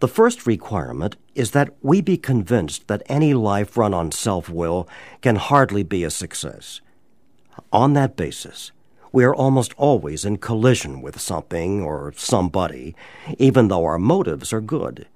The first requirement is that we be convinced that any life run on self will can hardly be a success. On that basis, we are almost always in collision with something or somebody, even though our motives are good.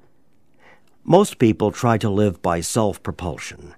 Most people try to live by self propulsion.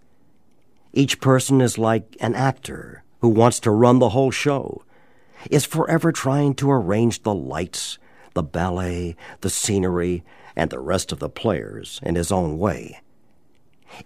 Each person is like an actor who wants to run the whole show, is forever trying to arrange the lights, the ballet, the scenery, and the rest of the players in his own way.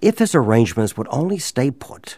If his arrangements would only stay put,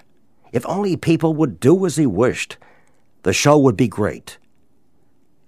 if only people would do as he wished, the show would be great.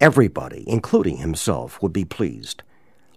Everybody, including himself, would be pleased.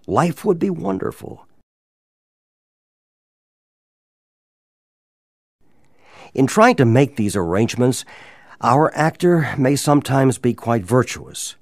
Life would be wonderful. In trying to make these arrangements, our actor may sometimes be quite virtuous.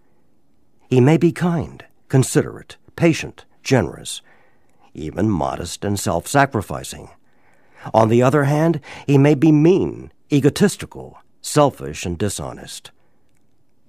He may be kind, considerate, patient, generous, even modest and self sacrificing. On the other hand, he may be mean, egotistical, selfish, and dishonest.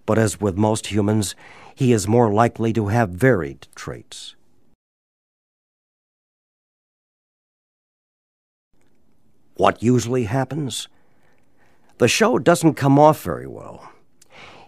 But as with most humans, he is more likely to have varied traits. What usually happens? The show doesn't come off very well.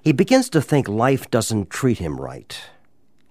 He begins to think life doesn't treat him right.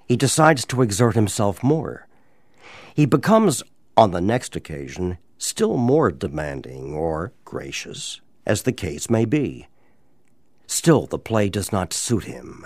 He decides to exert himself more. He becomes, on the next occasion, still more demanding or gracious, as the case may be. Still, the play does not suit him.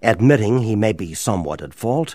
Admitting he may be somewhat at fault,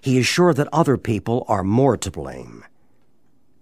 he is sure that other people are more to blame.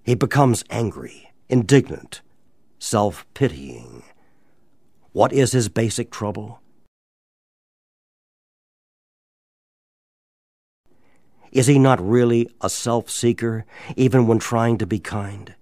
He becomes angry, indignant, self pitying. What is his basic trouble? Is he not really a self seeker, even when trying to be kind?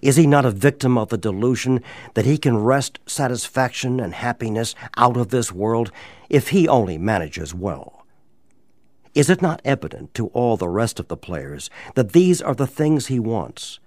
Is he not a victim of the delusion that he can wrest satisfaction and happiness out of this world if he only manages well? Is it not evident to all the rest of the players that these are the things he wants?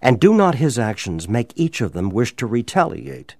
And do not his actions make each of them wish to retaliate,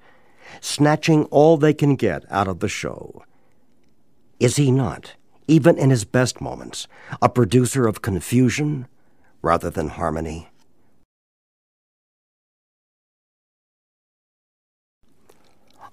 snatching all they can get out of the show? Is he not, even in his best moments, a producer of confusion rather than harmony.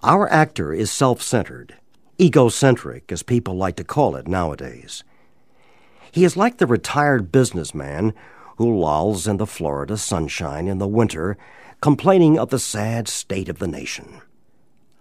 Our actor is self centered, egocentric, as people like to call it nowadays. He is like the retired businessman who lolls in the Florida sunshine in the winter, complaining of the sad state of the nation.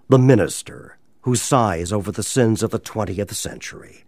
The minister who sighs over the sins of the 20th century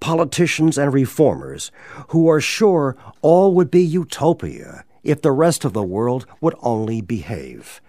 politicians and reformers who are sure all would be utopia if the rest of the world would only behave.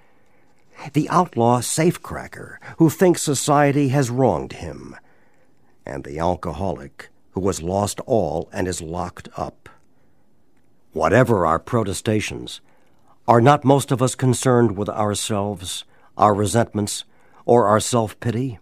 The outlaw safecracker who thinks society has wronged him. And the alcoholic who has lost all and is locked up. Whatever our protestations, are not most of us concerned with ourselves, our resentments, or our self pity?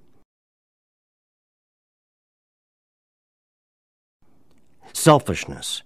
Selfishness,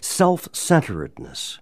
self centeredness.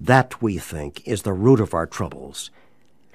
That, we think, is the root of our troubles.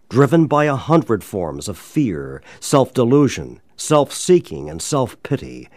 Driven by a hundred forms of fear, self delusion, self seeking, and self pity,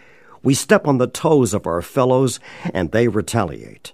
we step on the toes of our fellows and they retaliate.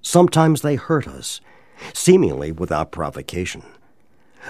Sometimes they hurt us, seemingly without provocation.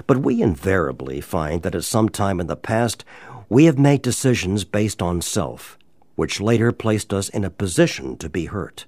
But we invariably find that at some time in the past we have made decisions based on self, which later placed us in a position to be hurt.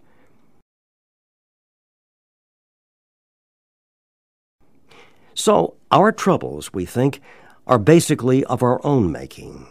So, our troubles, we think, are basically of our own making.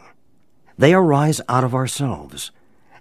They arise out of ourselves,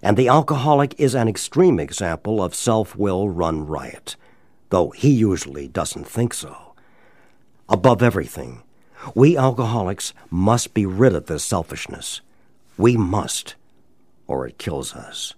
and the alcoholic is an extreme example of self will run riot, though he usually doesn't think so. Above everything, we alcoholics must be rid of this selfishness. We must or it kills us.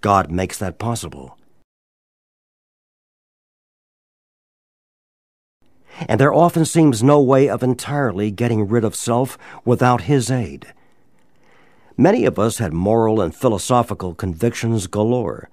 God makes that possible. And there often seems no way of entirely getting rid of self without His aid. Many of us had moral and philosophical convictions galore,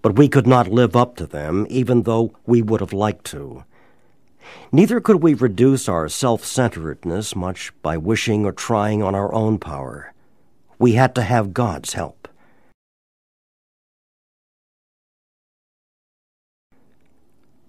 but we could not live up to them even though we would have liked to. Neither could we reduce our self centeredness much by wishing or trying on our own power. We had to have God's help.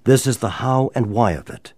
This is the how and why of it.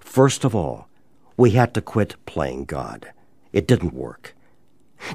First of all, we had to quit playing God. It didn't work.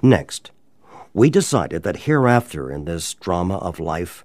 Next, we decided that hereafter in this drama of life,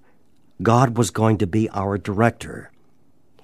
God was going to be our director.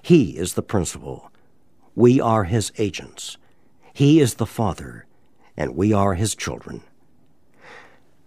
He is the principal. We are his agents. He is the father, and we are his children.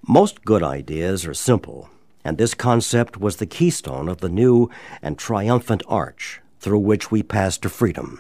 Most good ideas are simple, and this concept was the keystone of the new and triumphant arch through which we pass to freedom.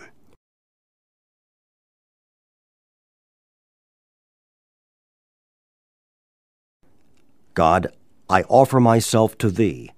God, I offer myself to Thee,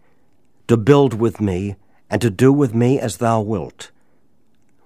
to build with me, and to do with me as Thou wilt.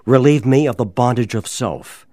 Relieve me of the bondage of self,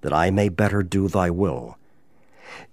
that I may better do Thy will.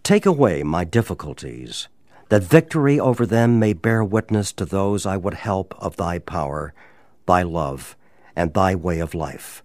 Take away my difficulties, that victory over them may bear witness to those I would help of Thy power, Thy love, and Thy way of life.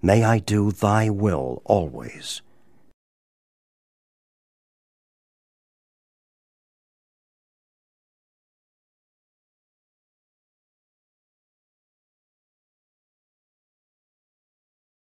May I do Thy will always